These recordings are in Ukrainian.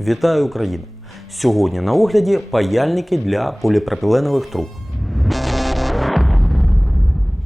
Вітаю Україну! Сьогодні на огляді паяльники для поліпропіленових труб.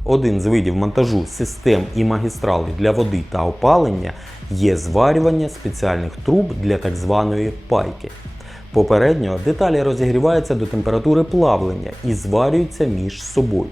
Один з видів монтажу систем і магістралей для води та опалення є зварювання спеціальних труб для так званої пайки. Попередньо деталі розігріваються до температури плавлення і зварюються між собою.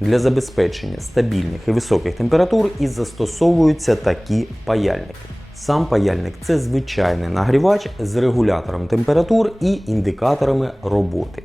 Для забезпечення стабільних і високих температур і застосовуються такі паяльники. Сам паяльник це звичайний нагрівач з регулятором температур і індикаторами роботи.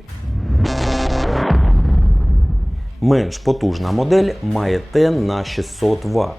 Менш потужна модель має тен на 600 Вт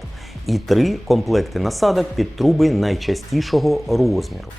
і три комплекти насадок під труби найчастішого розміру.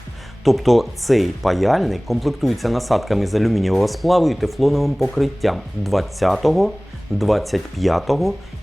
Тобто цей паяльник комплектується насадками з алюмінієвого сплаву і тефлоновим покриттям 20, 25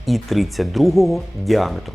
і 32 діаметру.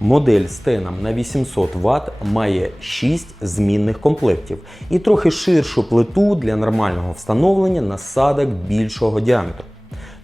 Модель з теном на 800 Вт має 6 змінних комплектів і трохи ширшу плиту для нормального встановлення насадок більшого діаметру.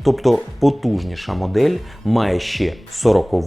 Тобто потужніша модель має ще 40,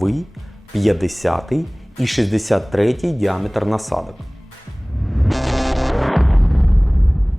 50 і 63 діаметр насадок.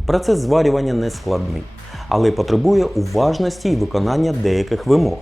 Процес зварювання не складний, але потребує уважності і виконання деяких вимог.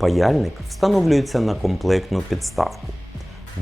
Паяльник встановлюється на комплектну підставку.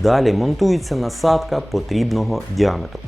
Далі монтується насадка потрібного діаметру.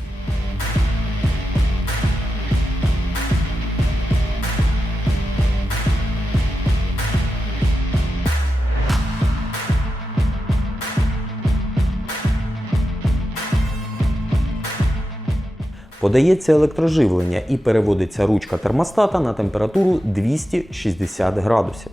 Подається електроживлення і переводиться ручка термостата на температуру 260 градусів.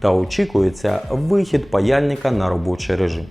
Та очікується вихід паяльника на робочий режим.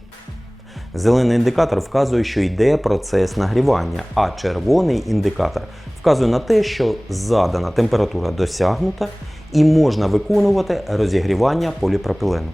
Зелений індикатор вказує, що йде процес нагрівання, а червоний індикатор вказує на те, що задана температура досягнута і можна виконувати розігрівання поліпропілену.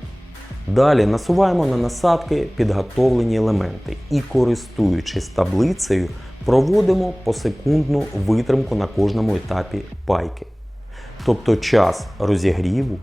Далі насуваємо на насадки підготовлені елементи і, користуючись таблицею, проводимо посекундну витримку на кожному етапі пайки. Тобто час розігріву,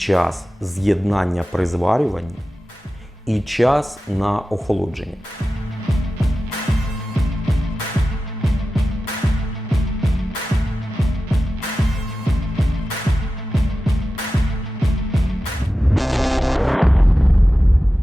час з'єднання при зварюванні і час на охолодження.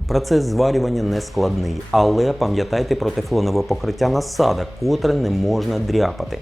Процес зварювання не складний, але пам'ятайте про тефлонове покриття насадок, котре не можна дряпати.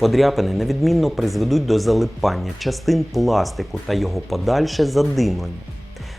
Подряпини невідмінно призведуть до залипання частин пластику та його подальше задимлення.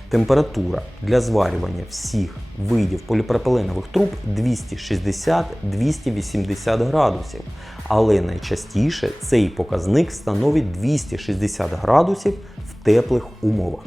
Температура для зварювання всіх видів поліпропиленових труб 260-280 градусів, але найчастіше цей показник становить 260 градусів в теплих умовах.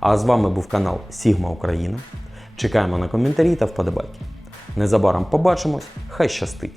А з вами був канал Сігма Україна. Чекаємо на коментарі та вподобайки. Незабаром побачимось, хай щастить!